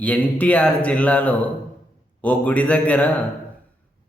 ఎన్టీఆర్ జిల్లాలో ఓ గుడి దగ్గర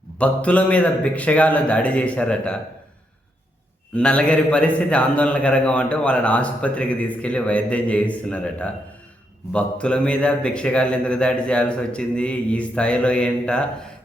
భక్తుల మీద భిక్షగాళ్ళు దాడి చేశారట. నలగరి పరిస్థితి ఆందోళనకరంగా ఉంటే వాళ్ళని ఆసుపత్రికి తీసుకెళ్ళి వైద్యం చేయిస్తున్నారట. భక్తుల మీద భిక్షగాళ్ళు ఎందుకు దాడి చేయాల్సి వచ్చింది? ఈ స్థాయిలో ఏంట?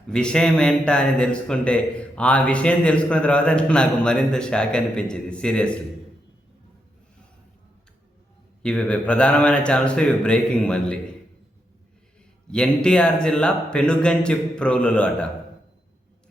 విషయం ఏంట అని తెలుసుకుంటే ఆ విషయం తెలుసుకున్న తర్వాత నాకు మరింత షాక్ అనిపించింది సీరియస్లీ. ఇవి ప్రధానమైన ఛానల్స్ ఇవి బ్రేకింగ్ మళ్ళీ. ఎన్టీఆర్ జిల్లా పెనుగంచి ప్రోలులు అట.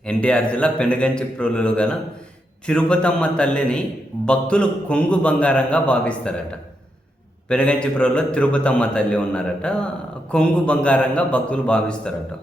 ఎన్టీఆర్ జిల్లా పెనుగంచి ప్రోలులు గల తిరుపతమ్మ తల్లిని భక్తులు కొంగు బంగారంగా భావిస్తారట. పెనుగంచి ప్రోలులో తిరుపతమ్మ తల్లి ఉన్నారట. కొంగు బంగారంగా భక్తులు భావిస్తారట.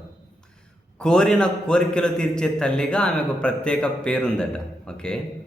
కోరిన కోరికలు తీర్చే తల్లిగా ఆమెకు ప్రత్యేక పేరుందట. ఓకే.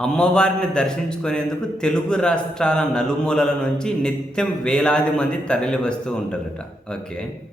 అమ్మవారిని దర్శించుకునేందుకు తెలుగు రాష్ట్రాల నలుమూలల నుంచి నిత్యం వేలాది మంది తరలి వస్తూ ఉంటారట. ఓకే.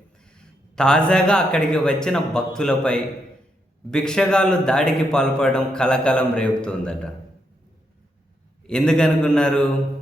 తాజాగా అక్కడికి వచ్చిన భక్తులపై భిక్షగాళ్ళు దాడికి పాల్పడడం కలకలం రేపుతుందట. ఎందుకనుకున్నారు?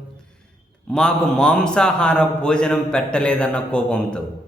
మాకు మాంసాహార భోజనం పెట్టలేదన్న కోపంతో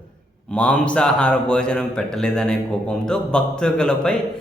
మాంసాహార భోజనం పెట్టలేదనే కోపంతో భక్తులపై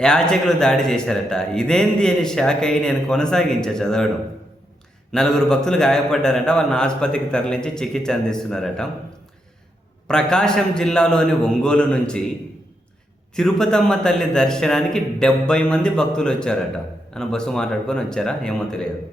యాచకులు దాడి చేశారట. ఇదేంది అని షాక్ అయ్యి నేను కొనసాగించా చదవడం. నలుగురు భక్తులు గాయపడ్డారట. వాళ్ళని ఆసుపత్రికి తరలించి చికిత్స అందిస్తున్నారట. ప్రకాశం జిల్లాలోని ఒంగోలు నుంచి తిరుపతమ్మ తల్లి దర్శనానికి డెబ్బై మంది భక్తులు వచ్చారట. అని బస్సు మాట్లాడుకొని వచ్చారా? ఏమో తెలియదు.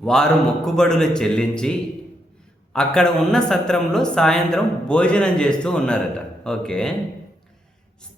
వారు మొక్కుబడులు చెల్లించి అక్కడ ఉన్న సత్రంలో సాయంత్రం భోజనం చేస్తూ ఉన్నారట. ఓకే.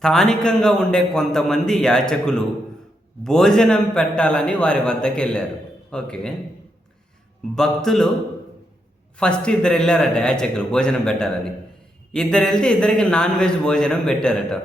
స్థానికంగా ఉండే కొంతమంది యాచకులు భోజనం పెట్టాలని వారి వద్దకు వెళ్ళారు ఓకే. భక్తులు ఫస్ట్ ఇద్దరు వెళ్ళారట యాచకులు భోజనం పెట్టాలని. ఇద్దరు వెళ్తే ఇద్దరికి నాన్ వెజ్ భోజనం పెట్టారట.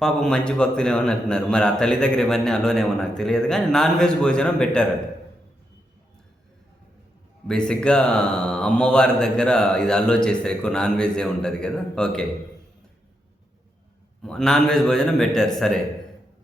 పాపం మంచి భక్తులు ఏమని అంటున్నారు. మరి ఆ తల్లి దగ్గర ఇవన్నీ అలోనేమో నాకు తెలియదు కానీ నాన్ వెజ్ భోజనం పెట్టారట. బేసిక్గా అమ్మవారి దగ్గర ఇది అల్లో చేస్తారు. ఎక్కువ నాన్ వెజ్ ఏ ఉంటుంది కదా. ఓకే. నాన్ వెజ్ భోజనం పెట్టారు సరే.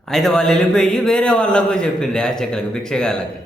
అయితే వాళ్ళు వెళ్ళిపోయి వేరే వాళ్ళకు చెప్పిండు యాచకులకు భిక్షగాళ్ళకి.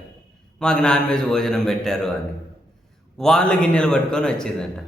మాకు నాన్ వెజ్ భోజనం పెట్టారు అని. వాళ్ళు గిన్నెలు పట్టుకొని వచ్చిందంట.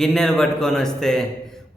గిన్నెలు పట్టుకొని వస్తే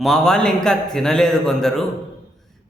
మా వాళ్ళు ఇంకా తినలేదు కొందరు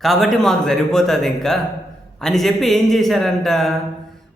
కాబట్టి మాకు సరిపోతుంది ఇంకా అని చెప్పి ఏం చేశారంట?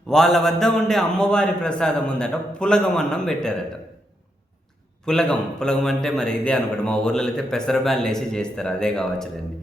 వాళ్ళ వద్ద ఉండే అమ్మవారి ప్రసాదం ఉందట పులగం అన్నం పెట్టారట. పులగం పులగం అంటే మరి ఇదే అనమాట మా ఊర్లో అయితే పెసరబ్యాలు వేసి చేస్తారు అదే కావచ్చులేండి.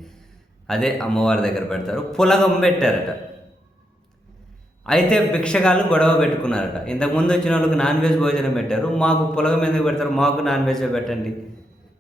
అదే అమ్మవారి దగ్గర పెడతారు. పులగం పెట్టారట. అయితే భిక్షగాళ్ళు గొడవ పెట్టుకున్నారట. ఇంతకుముందు వచ్చిన వాళ్ళకి నాన్ వెజ్ భోజనం పెట్టారు. మాకు పులగం ఎందుకు పెడతారు? మాకు నాన్ వెజ్ పెట్టండి.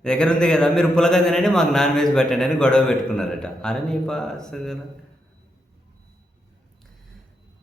దగ్గర ఉంది కదా మీరు పులగం తినండి మాకు నాన్ వెజ్ పెట్టండి అని గొడవ పెట్టుకున్నారట. అరే నీ పాస్ కదా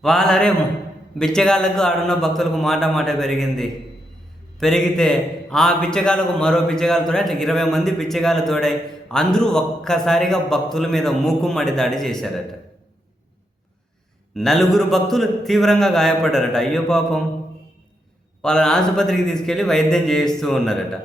వాళ్ళరే బిచ్చగాళ్ళకు ఆడున్న భక్తులకు మాట మాట పెరిగింది. పెరిగితే ఆ బిచ్చగాళ్ళకు మరో బిచ్చగాళ్ళతో అట్లా ఇరవై మంది బిచ్చగాళ్ళు తోడై అందరూ ఒక్కసారిగా భక్తుల మీద మూకుమ్మడి దాడి చేశారట. నలుగురు భక్తులు తీవ్రంగా గాయపడ్డారట. అయ్యో పాపం. వాళ్ళని ఆసుపత్రికి తీసుకెళ్ళి వైద్యం చేయిస్తూ ఉన్నారట.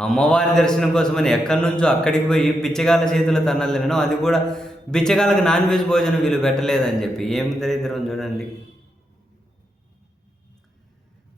అమ్మవారి దర్శనం కోసమని ఎక్కడి నుంచో అక్కడికి పోయి బిచ్చగాళ్ళ చేతుల తన్నలు తినడం అది కూడా బిచ్చగాళ్ళకి నాన్ వెజ్ భోజనం వీళ్ళు పెట్టలేదని చెప్పి. ఏం దరిద్రం చూడండి.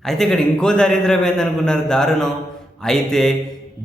అయితే ఇక్కడ ఇంకో దరిద్రం ఏందనుకున్నారు దారుణం? అయితే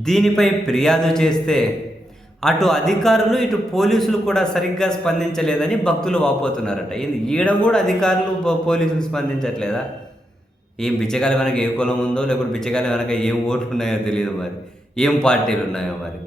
దీనిపై ఫిర్యాదు చేస్తే అటు అధికారులు ఇటు పోలీసులు కూడా సరిగ్గా స్పందించలేదని భక్తులు వాపోతున్నారట. ఏంది? ఈడ కూడా అధికారులు పోలీసులు స్పందించట్లేదా? ఏం బిచ్చగాలి వెనక ఏ కులం ఉందో లేకపోతే బిచ్చగాలి వెనక ఏం ఓట్లు ఉన్నాయో తెలియదు మరి. ఏం పార్టీలు ఉన్నాయో మరి.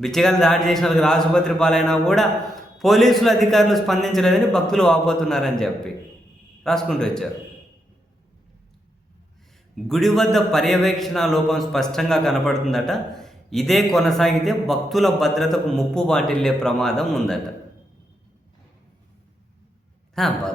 బిచ్చగాలు దాడి చేసిన వాళ్ళకి ఆసుపత్రి పాలైనా కూడా పోలీసులు అధికారులు స్పందించలేదని భక్తులు వాపోతున్నారని చెప్పి రాసుకుంటూ వచ్చారు. గుడి వద్ద పర్యవేక్షణ లోపం స్పష్టంగా కనపడుతుందట. ఇదే కొనసాగితే భక్తుల భద్రతకు ముప్పు వాటిల్లే ప్రమాదం ఉందట.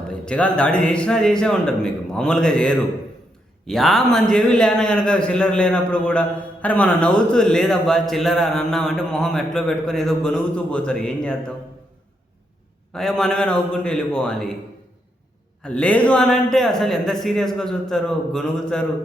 బెచ్చగాలు దాడి చేసినా చేసే ఉంటారు మీకు మామూలుగా చేయరు. యా మన చెవి లేన కనుక చిల్లర లేనప్పుడు కూడా అరే మనం నవ్వుతూ లేదబ్బా చిల్లర అని అన్నామంటే మొహం ఎట్లో పెట్టుకొని ఏదో గొనుగుతూ పోతారు ఏం చేద్దాం? అయ్యో మనమే నవ్వుకుంటూ వెళ్ళిపోవాలి. లేదు అని అంటే అసలు ఎంత సీరియస్గా చూస్తారు గొనుగుతారు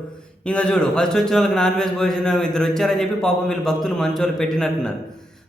ఇంకా చూడు ఫస్ట్ వచ్చిన వాళ్ళకి నాన్ వెజ్ భోజనం ఇద్దరు వచ్చారని చెప్పి పాపం వీళ్ళు భక్తులు మంచోళ్ళు పెట్టినట్టున్నారు.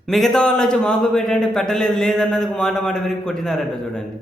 మిగతా వాళ్ళు వచ్చి మాకు పెట్టండి పెట్టలేదు లేదన్నది మాట మాట పెరిగి కొట్టినారంట చూడండి.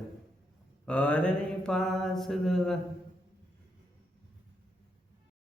అరే పాసుగా.